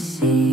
see.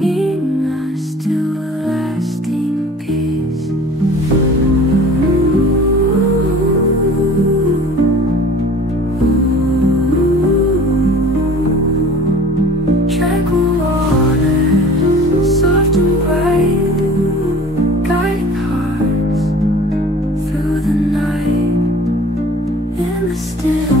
still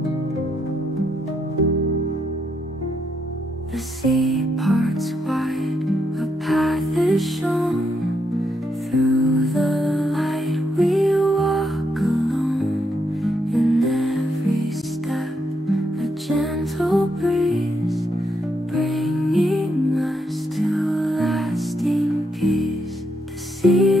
see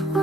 one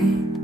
night.